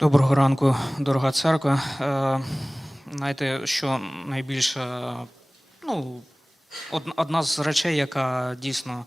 Доброго ранку, дорога церква. Е, знаєте, що найбільше, ну, одна з речей, яка дійсно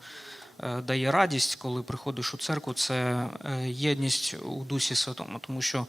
е, дає радість, коли приходиш у церкву, це е, єдність у Дусі Святому. Тому що,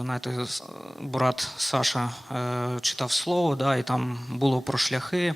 знаєте, брат Саша читав слово, да, і там було про шляхи.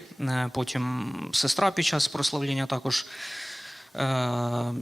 Потім сестра під час прославлення також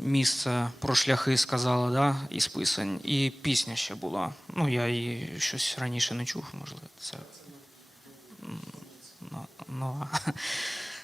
місце про шляхи сказала, да, із писань. І пісня ще була. Ну, я її щось раніше не чув, можливо, це нова.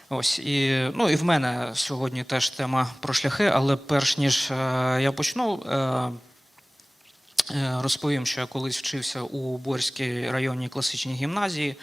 Ось і ну і в мене сьогодні теж тема про шляхи, але перш ніж е, я почну, е, е, розповім, що я колись вчився у Борській районній класичній гімназії.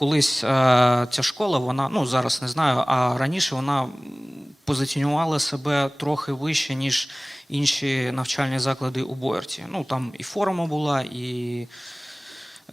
Колись е, ця школа, вона ну зараз не знаю, а раніше вона позиціонувала себе трохи вище, ніж інші навчальні заклади у Боярці. Ну там і форма була, і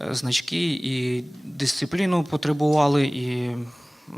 е, значки, і дисципліну потребували, і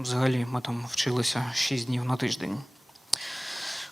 взагалі ми там вчилися 6 днів на тиждень.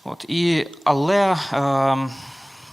От, і, але е,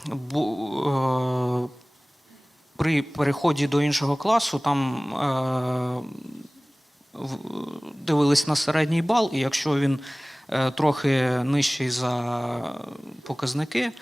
бу, е, при переході до іншого класу там е, дивились на середній бал, і якщо він е, трохи нижчий за показники,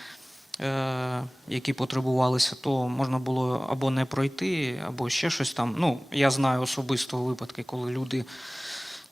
е, які потребувалися, то можна було або не пройти, або ще щось там. Ну, я знаю особисто випадки, коли люди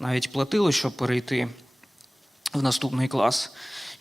навіть платили, щоб перейти в наступний клас.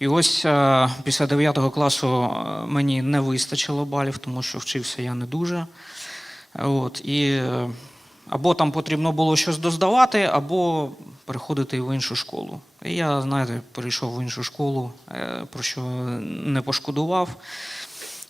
І ось е, після 9 класу е, мені не вистачило балів, тому що вчився я не дуже. От, і е, або там потрібно було щось доздавати, або переходити в іншу школу. І я, знаєте, перейшов в іншу школу, про що не пошкодував.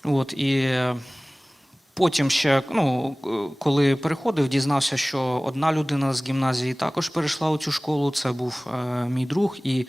От, і потім ще, ну, коли переходив, дізнався, що одна людина з гімназії також перейшла у цю школу. Це був мій друг. І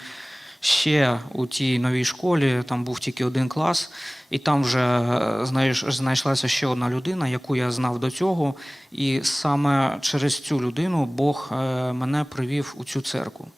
ще у тій новій школі там був тільки один клас, і там вже е, знаєш, знайшлася ще одна людина, яку я знав до цього. І саме через цю людину Бог е, мене привів у цю церкву.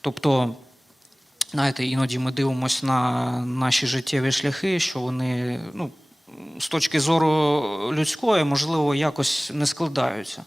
Тобто, знаєте, іноді ми дивимося на наші життєві шляхи, що вони ну, з точки зору людської, можливо, якось не складаються.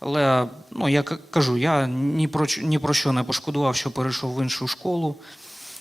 Але ну, я кажу, я ні про, ні про що не пошкодував, що перейшов в іншу школу.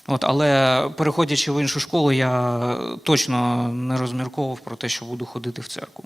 От, але переходячи в іншу школу, я точно не розмірковував про те, що буду ходити в церкву.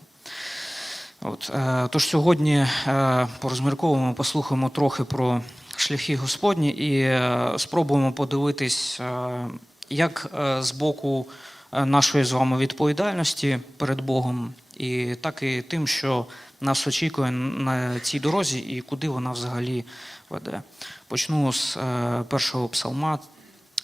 От, е, тож сьогодні е, порозмірковуємо, послухаємо трохи про шляхи Господні і е, спробуємо подивитись, е, як е, з боку е, нашої з вами відповідальності перед Богом, і так і тим, що нас очікує на цій дорозі і куди вона взагалі веде. Почну з е, першого псалма.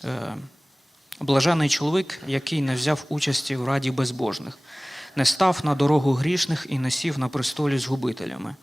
Е, Блажений чоловік, який не взяв участі в раді безбожних, не став на дорогу грішних і не сів на престолі з губителями.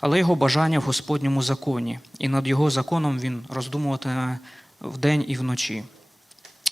Але його бажання в Господньому законі, і над його законом він роздумуватиме вдень і вночі.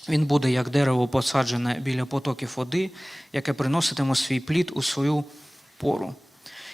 Він буде як дерево посаджене біля потоків води, яке приноситиме свій плід у свою пору,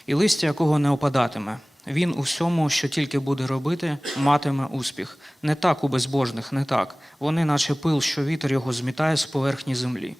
і листя якого не опадатиме. Він у всьому, що тільки буде робити, матиме успіх. Не так у безбожних, не так. Вони, наче пил, що вітер його змітає з поверхні землі.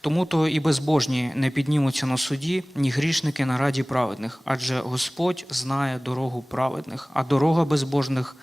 Тому то і безбожні не піднімуться на суді, ні грішники на раді праведних, адже Господь знає дорогу праведних, а дорога безбожних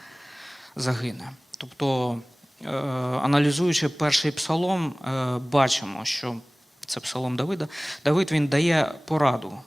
загине. Тобто, е, аналізуючи перший псалом, е, бачимо, що це псалом Давида. Давид він дає пораду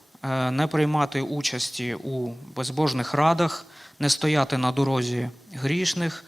не приймати участі у безбожних радах, не стояти на дорозі грішних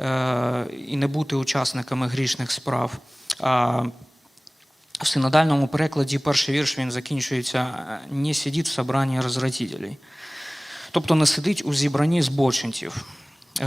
е, і не бути учасниками грішних справ. А в синодальному перекладі перший вірш він закінчується е, «Не сидіть в собранні розвратителей». Тобто не сидить у зібранні збочинців. Е,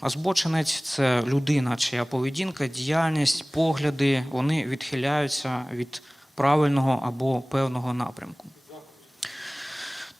А збочинець це людина, чия поведінка, діяльність, погляди, вони відхиляються від правильного або певного напрямку.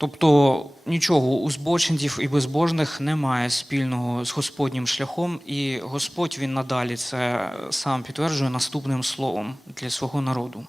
Тобто нічого у збочинців і безбожних немає спільного з Господнім шляхом, і Господь він надалі це сам підтверджує наступним словом для свого народу.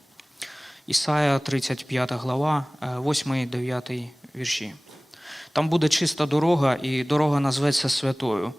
Ісая 35 глава, 8-9 вірші. Там буде чиста дорога, і дорога назветься святою.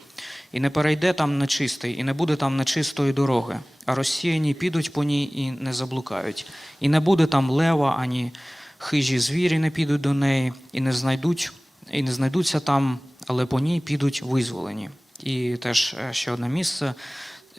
І не перейде там нечистий, і не буде там нечистої дороги. а розсіяні підуть по ній і не заблукають. І не буде там лева, ані хижі звірі не підуть до неї, і не знайдуть, і не знайдуться там, але по ній підуть визволені. І теж е, ще одне місце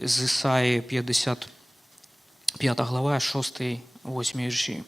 з Ісаї 55 глава, 6, 8 вірші.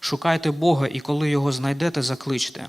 Шукайте Бога, і коли його знайдете, закличте.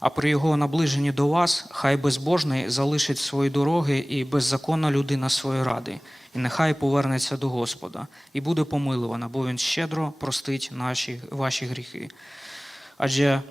А при його наближенні до вас, хай безбожний залишить свої дороги і беззаконна людина свої ради, і нехай повернеться до Господа, і буде помилувана, бо він щедро простить наші, ваші гріхи. Адже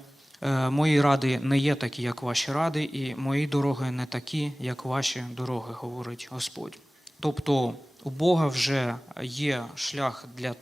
е, мої ради не є такі, як ваші ради, і мої дороги не такі, як ваші дороги, говорить Господь. Тобто у Бога вже є шлях для,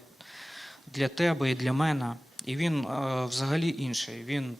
для тебе і для мене, і він е, взагалі інший. Він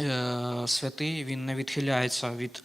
е, святий, він не відхиляється від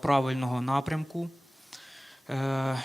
правильного напрямку.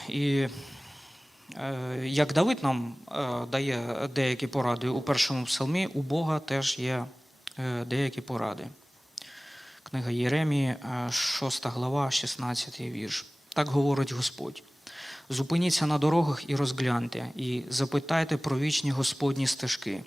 І як Давид нам е, дає деякі поради у першому псалмі, у Бога теж є е, деякі поради. Книга Єремії, е, 6 глава, 16 вірш. Так говорить Господь. Зупиніться на дорогах і розгляньте, і запитайте про вічні Господні стежки.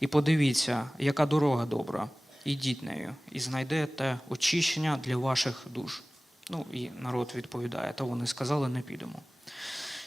І подивіться, яка дорога добра, ідіть нею, і знайдете очищення для ваших душ. Ну і народ відповідає, то вони сказали, не підемо.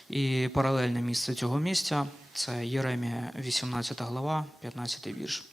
І паралельне місце цього місця це Єремія, 18 глава, 15 вірш.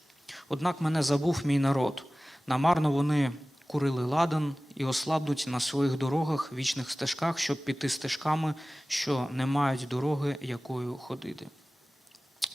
Однак мене забув мій народ. Намарно вони курили ладан і ослабнуть на своїх дорогах, вічних стежках, щоб піти стежками, що не мають дороги, якою ходити.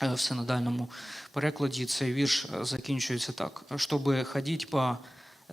Е, В синодальному перекладі цей вірш е, закінчується так: щоб ходити по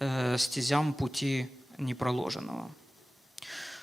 е, стезям путі непроложеного.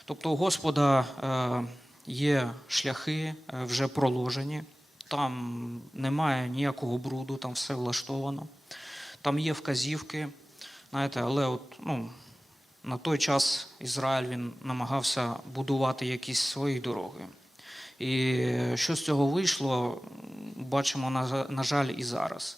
Тобто у Господа є шляхи е, вже проложені, там немає ніякого бруду, там все влаштовано, там є вказівки. Знаєте, але от, ну, на той час Ізраїль він намагався будувати якісь свої дороги. І що з цього вийшло, бачимо, на, жаль, і зараз.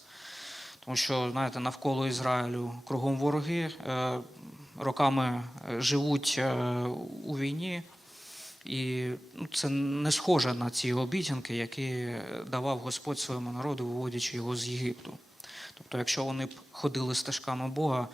Тому що, знаєте, навколо Ізраїлю кругом вороги е, роками е, живуть е, у війні, і ну, це не схоже на ці обіцянки, які давав Господь своєму народу, виводячи його з Єгипту. Тобто, якщо вони б ходили стежками Бога,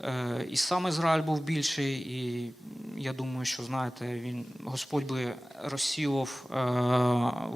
е, і сам Ізраїль був більший, і я думаю, що знаєте, він Господь би розсіював е,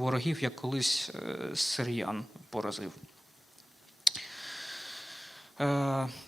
ворогів, як колись е, сиріян поразив.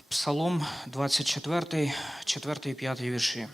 Псалом 24, 4 і 5 вірші.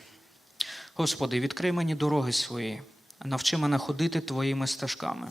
Господи, відкрий мені дороги свої, навчи мене ходити твоїми стежками.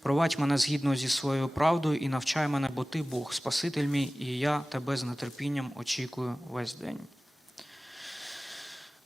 Провадь мене згідно зі своєю правдою і навчай мене, бо ти Бог, Спаситель мій, і я тебе з нетерпінням очікую весь день.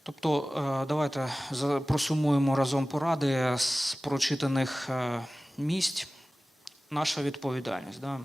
Тобто, е, давайте просумуємо разом поради з прочитаних е, місць. Наша відповідальність. Да?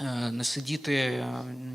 Е, Не сидіти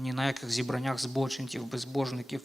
ні на яких зібраннях збочинців, безбожників,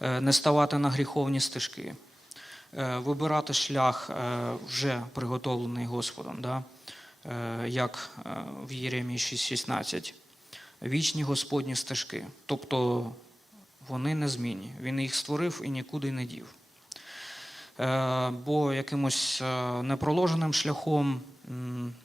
не ставати на гріховні стежки, е, вибирати шлях е, вже приготовлений Господом, да? е, як е, в Єремії 6.16. Вічні Господні стежки. Тобто вони незмінні. Він їх створив і нікуди не дів. Е, Бо якимось е, непроложеним шляхом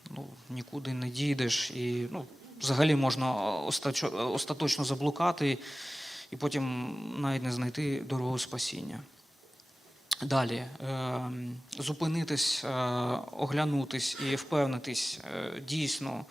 ну, нікуди не дійдеш. І ну, взагалі можна остаточно заблукати і потім навіть не знайти дорогу спасіння. Далі е, зупинитись, е, оглянутись і впевнитись, е, дійсно,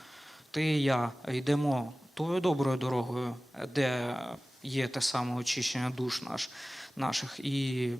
ти і я йдемо тою доброю дорогою, де є те саме очищення душ наш, наших, і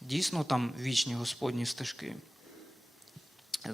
дійсно там вічні Господні стежки.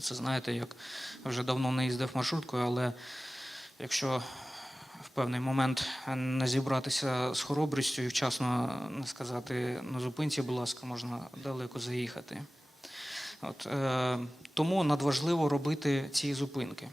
Це знаєте, як вже давно не їздив маршруткою, але якщо певний момент не зібратися з хоробрістю і вчасно не сказати на зупинці, будь ласка, можна далеко заїхати. От, е, тому надважливо робити ці зупинки.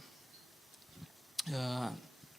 Е,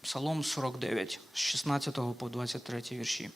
Псалом 49, з 16 по 23 вірші.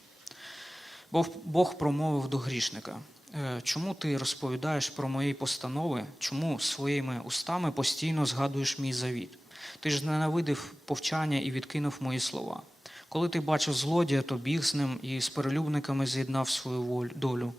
Бог, Бог промовив до грішника. «Е, Чому ти розповідаєш про мої постанови? Чому своїми устами постійно згадуєш мій завіт? Ти ж ненавидив повчання і відкинув мої слова. Коли ти бачив злодія, то біг з ним і з перелюбниками з'єднав свою долю.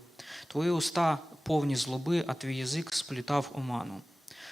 Твої уста повні злоби, а твій язик сплітав оману.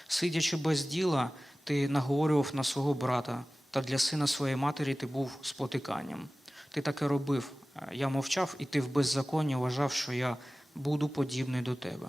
Сидячи без діла, ти наговорював на свого брата, та для сина своєї матері ти був спотиканням. Ти таке робив. Я мовчав, і ти в беззаконні вважав, що я буду подібний до тебе.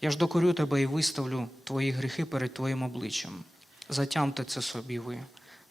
Я ж докорю тебе і виставлю твої гріхи перед твоїм обличчям. Затямте це собі ви,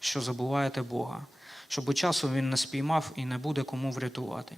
що забуваєте Бога, щоб часу він не спіймав і не буде кому врятувати.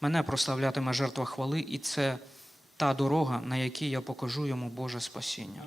Мене прославлятиме жертва хвали, і це та дорога, на якій я покажу йому Боже спасіння.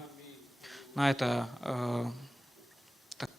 Знаєте, е, так,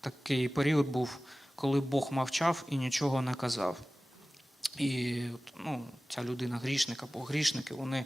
такий період був, коли Бог мовчав і нічого не казав. І ну, ця людина, грішник або грішники, вони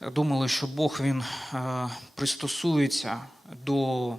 думали, що Бог він е, пристосується до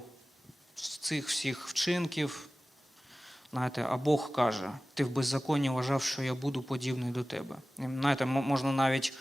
цих всіх вчинків. Знаєте, а Бог каже: ти в беззаконні вважав, що я буду подібний до тебе. Знаєте, можна навіть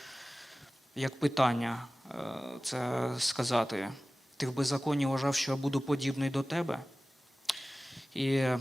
як питання е, це сказати. Ти в беззаконні вважав, що я буду подібний до тебе. І е,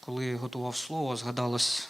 коли готував слово, згадалось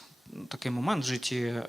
такий момент в житті.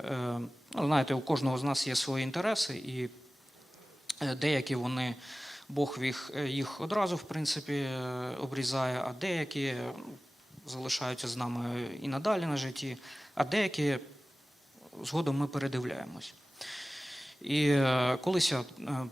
Е, знаєте, у кожного з нас є свої інтереси, і е, деякі вони, Бог їх, їх одразу, в принципі, е, обрізає, а деякі е, залишаються з нами і надалі на житті, а деякі згодом ми передивляємось. І е, колись я е,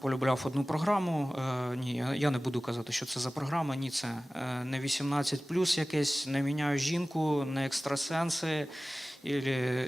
полюбляв одну програму. е, Ні, я- не буду казати, що це за програма. Ні, це е, не 18 якесь, не міняю жінку, не екстрасенси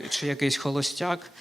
чи якийсь холостяк.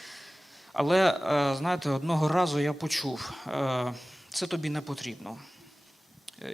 Але, е, знаєте, одного разу я почув, е, це тобі не потрібно.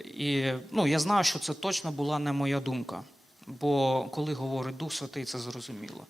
І ну, я знаю, що це точно була не моя думка. Бо коли говорить Дух Святий, це зрозуміло.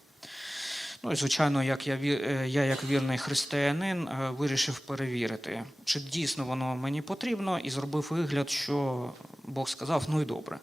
Ну і звичайно, як я, е, я як вірний християнин, вирішив перевірити, чи дійсно воно мені потрібно, і зробив вигляд, що Бог сказав, ну і добре.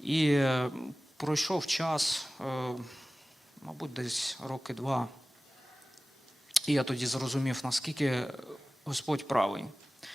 І пройшов час, мабуть, десь роки два. І я тоді зрозумів, наскільки Господь правий.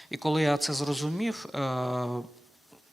І коли я це зрозумів, е,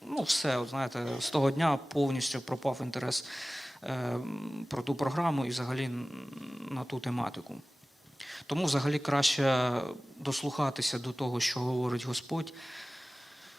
ну все, знаєте, з того дня повністю пропав інтерес е, про ту програму і взагалі на ту тематику. Тому взагалі краще дослухатися до того, що говорить Господь,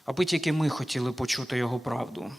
аби тільки ми хотіли почути Його правду,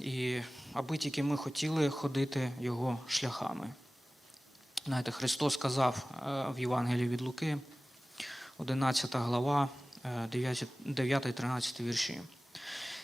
і аби тільки ми хотіли ходити Його шляхами. Знаєте, Христос сказав е, в Євангелії від Луки, 11 глава, 9-13 вірші.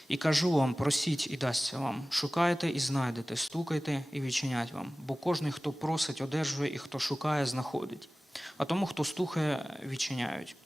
І кажу вам, просіть і дасться вам, шукайте і знайдете, стукайте і відчинять вам. Бо кожен, хто просить, одержує, і хто шукає, знаходить. А тому, хто стукає, відчиняють.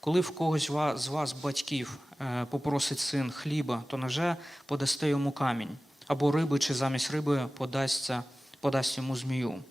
Коли в когось з вас, батьків, е, попросить син хліба, то невже подасте йому камінь, або риби, чи замість риби подасться, подасть йому змію,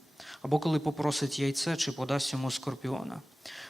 або коли попросить яйце, чи подасть йому скорпіона.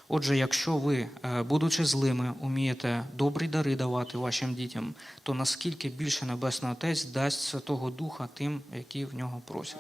Отже, якщо ви, е, будучи злими, умієте добрі дари давати вашим дітям, то наскільки більше Небесний Отець дасть Святого Духа тим, які в нього просять.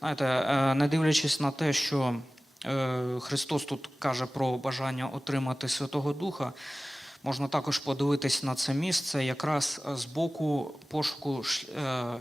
Знаєте, е, не дивлячись на те, що е, Христос тут каже про бажання отримати Святого Духа, можна також подивитись на це місце якраз з боку пошуку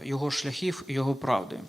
його шляхів і його правди.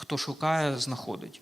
Хто шукає, знаходить.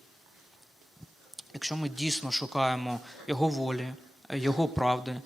Якщо ми дійсно шукаємо Його волі, Його правди,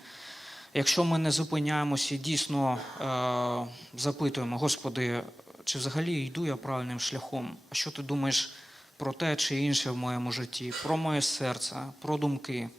якщо ми не зупиняємося і дійсно е, запитуємо, Господи, чи взагалі йду я правильним шляхом? А що ти думаєш про те чи інше в моєму житті, про моє серце, про думки?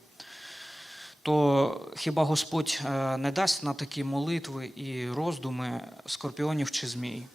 То хіба Господь е, не дасть на такі молитви і роздуми скорпіонів чи змій?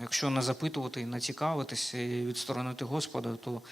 Якщо не запитувати і не цікавитися і відсторонити Господа, то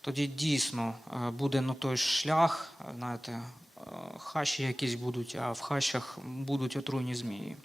тоді дійсно е, буде на той шлях, знаєте, е, хащі якісь будуть, а в хащах будуть отруйні змії.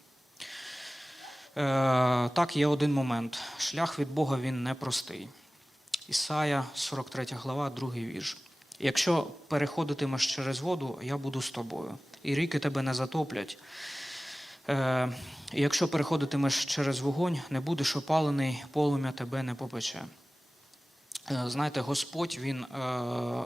Е, Так, є один момент. Шлях від Бога він непростий. Ісая, 43 глава, другий вірш. Якщо переходитимеш через воду, я буду з тобою, і ріки тебе не затоплять. Е, якщо переходитимеш через вогонь, не будеш опалений, полум'я тебе не попече. Е, знаєте, Господь Він е,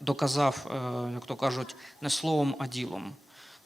доказав, як то кажуть, не словом, а ділом.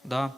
Да?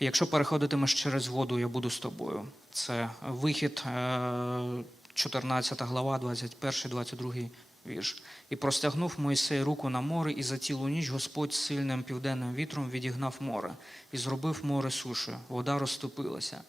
Якщо переходитимеш через воду, я буду з тобою. Це вихід, е, 14 глава, 21-22 вірш. І простягнув Мойсей руку на море, і за цілу ніч Господь сильним південним вітром відігнав море, і зробив море сушею, вода розступилася.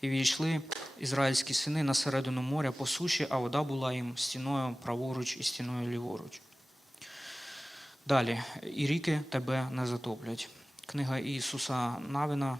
І війшли ізраїльські сини на середину моря по суші, а вода була їм стіною праворуч і стіною ліворуч. Далі, і ріки тебе не затоплять. Книга Ісуса Навина,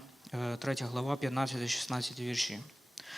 3 глава, 15-16 вірші.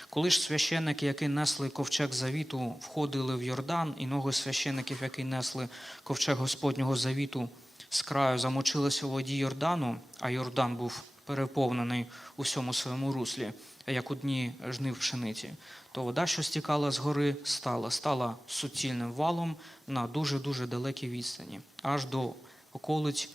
Коли ж священники, які несли ковчег завіту, входили в Йордан, і ноги священників, які несли ковчег Господнього завіту з краю, замочилися у воді Йордану, а Йордан був переповнений у всьому своєму руслі, як у дні жнив пшениці, то вода, що стікала з гори, стала, стала суцільним валом на дуже-дуже далекій відстані, аж до околиць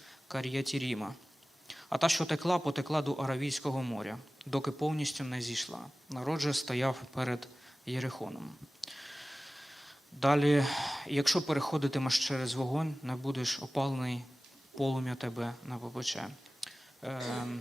Кар'єтіріма. А та, що текла, потекла до Аравійського моря, доки повністю не зійшла. Народ же стояв перед Єрихоном. Далі, якщо переходитимеш через вогонь, не будеш опалений, полум'я тебе не попече. Ем,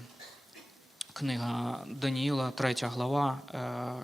Книга Даніїла, 3 глава,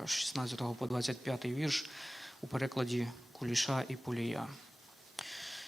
е, 16 по 25 вірш у перекладі Куліша і Пулія.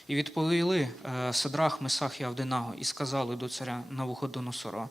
І відповіли е, Сидрах, Месах і Авденаго, і сказали до царя Навуходоносора,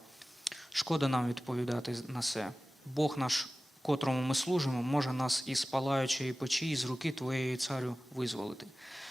шкода нам відповідати на це. Бог наш, котрому ми служимо, може нас із палаючої печі, з руки твоєї царю визволити.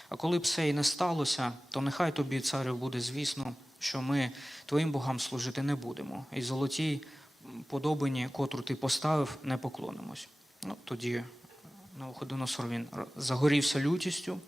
А коли б це і не сталося, то нехай тобі, царю, буде звісно, що ми твоїм богам служити не будемо, і золотій подобині, котру ти поставив, не поклонимось. Ну, тоді Навуходоносор він загорівся лютістю,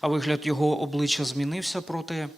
а вигляд його обличчя змінився проти е,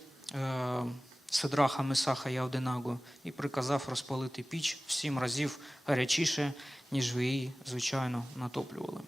Сидраха, Месаха і Авденагу і приказав розпалити піч в сім разів гарячіше, ніж ви її, звичайно, натоплювали.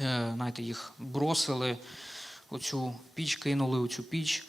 Е, знаєте, їх бросили у цю піч, кинули у цю піч.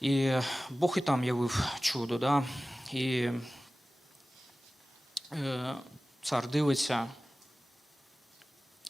І Бог і там явив чудо. Да? І е, цар дивиться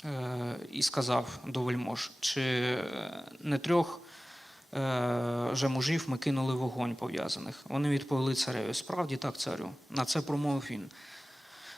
е, і сказав до вельмож, чи е, не трьох е, же мужів ми кинули вогонь пов'язаних. Вони відповіли цареві. Справді так, царю. На це промовив він.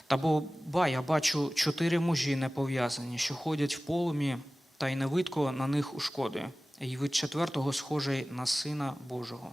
Та бо ба, я бачу чотири мужі не пов'язані, що ходять в полумі, та й не видко на них ушкоди, і від четвертого схожий на Сина Божого.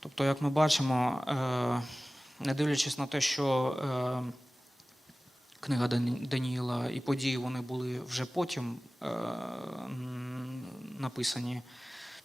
Тобто, як ми бачимо, е, не дивлячись на те, що е, книга Дані- Даніїла і події вони були вже потім е, написані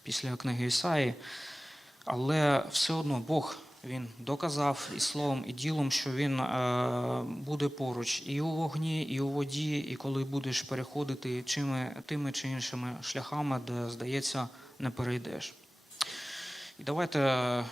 після книги Ісаї, але все одно Бог він доказав і словом, і ділом, що він е, буде поруч і у вогні, і у воді, і коли будеш переходити чими, тими чи іншими шляхами, де, здається, не перейдеш. І давайте е,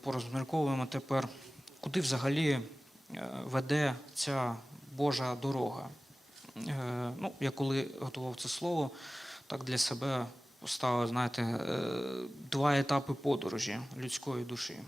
порозмірковуємо тепер, куди взагалі е, веде ця Божа дорога. Е, Ну, я коли готував це слово, так для себе поставив, знаєте, е, два етапи подорожі людської душі.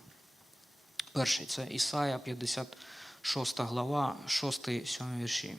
Перший це Ісая, 56 глава, 6-7 вірші.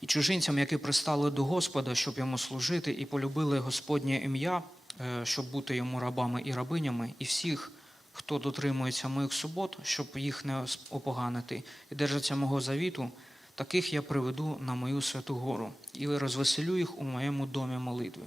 І чужинцям, які пристали до Господа, щоб йому служити, і полюбили Господнє ім'я, е, щоб бути йому рабами і рабинями, і всіх, хто дотримується моїх субот, щоб їх не опоганити, і держаться мого завіту, таких я приведу на мою святу гору і розвеселю їх у моєму домі молитви.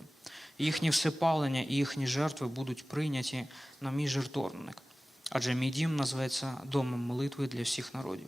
Їхні всепалення і їхні жертви будуть прийняті на мій жертовник, адже мій дім назветься домом молитви для всіх народів.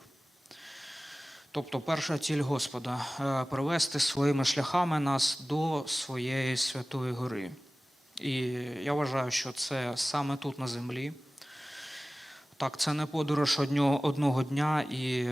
Тобто, перша ціль Господа е, привести своїми шляхами нас до своєї святої гори. І я вважаю, що це саме тут на землі. Так, це не подорож одного дня і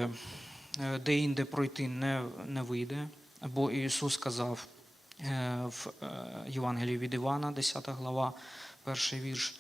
де-інде пройти не, не вийде. Бо Ісус сказав е, в е, Євангелії від Івана, 10 глава, перший вірш.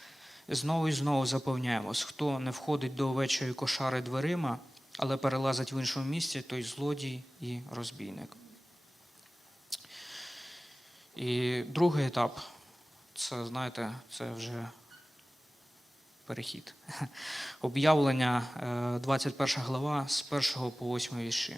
Знову і знову запевняємось, хто не входить до овечої кошари дверима, але перелазить в іншому місці, той злодій і розбійник. І другий етап це, знаєте, це вже перехід. Об'явлення, е, 21 глава, з 1 по 8 вірші.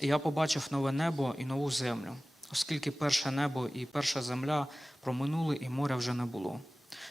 Я побачив нове небо і нову землю, оскільки перше небо і перша земля проминули, і моря вже не було.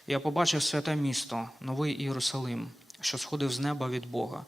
Я побачив святе місто, новий Єрусалим, що сходив з неба від Бога,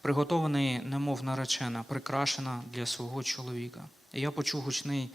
приготований, немов наречена, прикрашена для свого чоловіка. І я почув гучний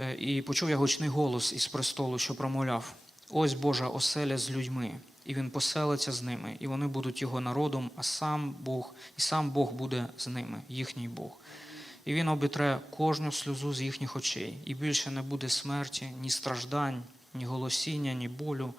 Е, І почув я гучний голос із престолу, що промовляв: Ось Божа оселя з людьми, і він поселиться з ними, і вони будуть його народом, а сам Бог, і сам Бог буде з ними, їхній Бог. І він обітре кожну сльозу з їхніх очей, і більше не буде смерті, ні страждань, ні голосіння, ні болю.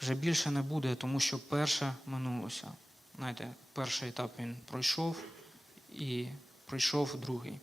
Вже більше не буде, тому що перше минулося. Знаєте, перший етап він пройшов, і прийшов другий.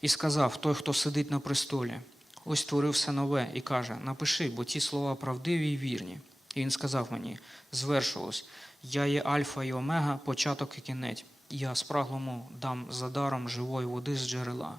І сказав той, хто сидить на престолі, ось створив все нове, і каже: Напиши, бо ті слова правдиві і вірні. І він сказав мені: звершилось, я є Альфа і Омега, початок і кінець. Я спраглому дам за даром живої води з джерела.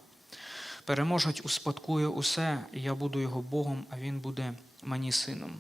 Переможуть успадкує усе, я буду його Богом, а він буде мені сином.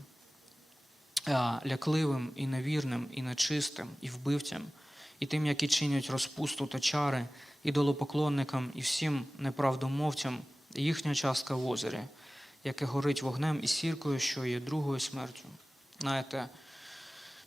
Лякливим і невірним, і нечистим, і вбивцям, і тим, які чинять розпусту та чари, ідолопоклонникам і всім неправдомовцям, їхня частка в озері, яке горить вогнем і сіркою, що є другою смертю. Знаєте,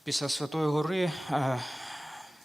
після Святої Гори, е,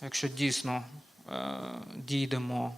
якщо дійсно е, дійдемо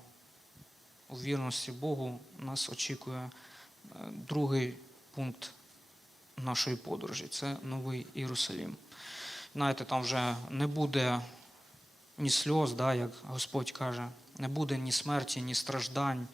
у вірності Богу, нас очікує е, другий пункт нашої подорожі. Це Новий Єрусалім. Знаєте, там вже не буде ні сльоз, да, як Господь каже, не буде ні смерті, ні страждань,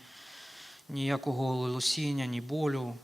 ніякого голосіння, ні болю,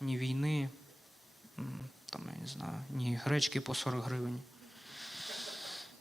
ні війни, там, я не знаю, ні гречки по 40 гривень.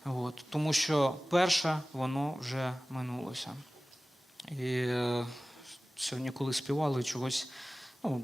От. Тому що перше, воно вже минулося. І е, сьогодні, коли співали, чогось, ну,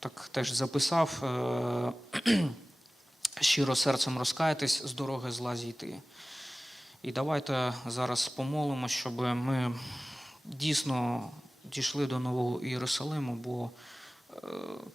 так теж записав, е, щиро серцем розкаятись, з дороги зла зійти. І давайте зараз помолимо, щоб ми дійсно дійшли до Нового Ієрусалиму, бо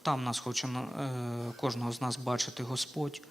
там нас хоче е, кожного з нас бачити Господь.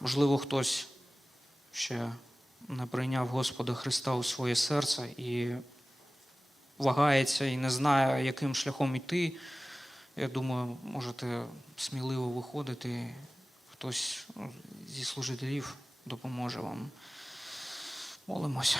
Можливо, хтось ще не прийняв Господа Христа у своє серце і вагається і не знає, яким шляхом йти. Я думаю, можете сміливо виходити. Хтось зі служителів допоможе вам. Молимося.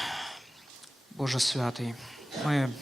Боже святий, ми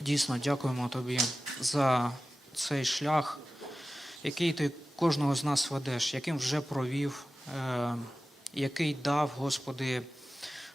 дійсно дякуємо Тобі за цей шлях, який ти кожного з нас ведеш, яким вже провів, е, який дав, Господи,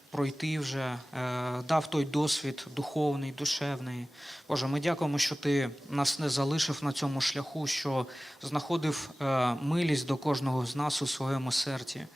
пройти вже, е, дав той досвід духовний, душевний. Боже, ми дякуємо, що Ти нас не залишив на цьому шляху, що знаходив е, милість до кожного з нас у своєму серці.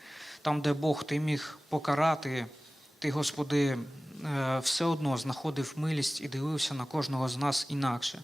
Там, де Бог ти міг покарати, ти, Господи, все одно знаходив милість і дивився на кожного з нас інакше.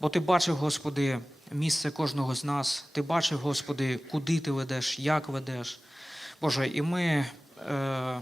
Бо ти бачив, Господи, місце кожного з нас, ти бачив, Господи, куди ти ведеш, як ведеш. Боже, і ми е,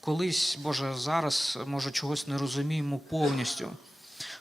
колись, Боже, зараз, може, чогось не розуміємо повністю.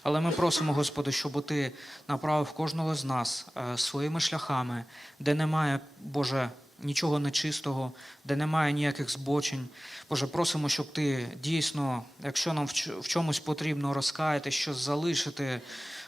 Але ми просимо, Господи, щоб Ти направив кожного з нас е, своїми шляхами, де немає, Боже, нічого нечистого, де немає ніяких збочень. Боже, просимо, щоб Ти дійсно, якщо нам в чомусь потрібно розкаяти, щось залишити,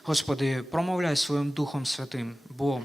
Господи, промовляй своїм Духом Святим. Бо,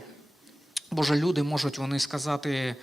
Боже, люди можуть вони сказати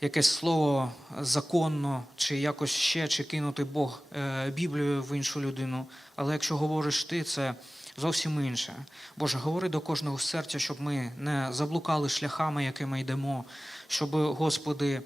якесь слово законно, чи якось ще, чи кинути Бог е, Біблію в іншу людину. Але якщо говориш ти, це зовсім інше. Боже, говори до кожного серця, щоб ми не заблукали шляхами, якими йдемо, щоб, Господи,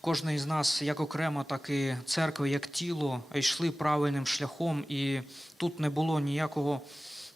кожен із нас, як окремо, так і церква, як тіло, йшли правильним шляхом, і тут не було ніякого,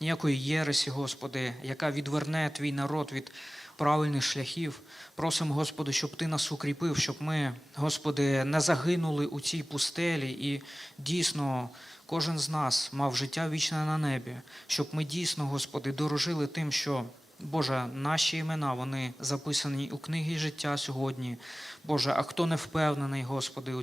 ніякої єресі, Господи, яка відверне твій народ від правильних шляхів. Просимо, Господи, щоб Ти нас укріпив, щоб ми, Господи, не загинули у цій пустелі і дійсно кожен з нас мав життя вічне на небі, щоб ми дійсно, Господи, дорожили тим, що Боже, наші імена вони записані у книгі життя сьогодні. Боже, а хто не впевнений, Господи, у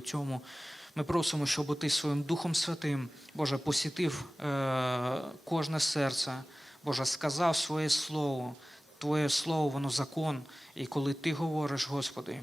цьому, ми просимо, щоб Ти своїм Духом Святим, Боже, посітив е, кожне серце, Боже, сказав своє слово. Твоє слово, воно закон. І коли ти говориш, Господи,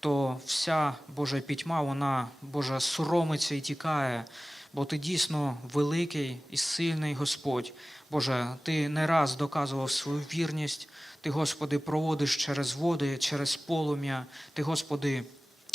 то вся Божа пітьма, вона, Боже, соромиться і тікає, бо ти дійсно великий і сильний Господь. Боже, ти не раз доказував свою вірність. Ти, Господи, проводиш через води, через полум'я. Ти, Господи,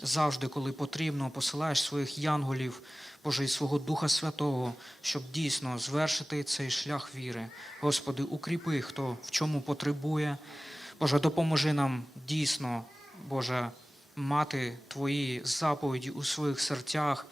завжди, коли потрібно, посилаєш своїх янголів, Боже, і свого Духа Святого, щоб дійсно звершити цей шлях віри. Господи, укріпи, хто в чому потребує. Боже, допоможи нам дійсно, Боже, мати Твої заповіді у своїх серцях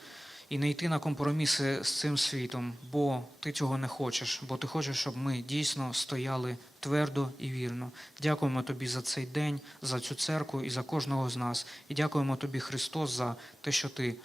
і не йти на компроміси з цим світом, бо ти цього не хочеш, бо ти хочеш, щоб ми дійсно стояли твердо і вірно. Дякуємо тобі за цей день, за цю церкву і за кожного з нас. І дякуємо тобі, Христос, за те, що ти,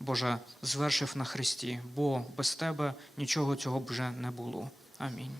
Боже, звершив на Христі, бо без тебе нічого цього б вже не було. Амінь.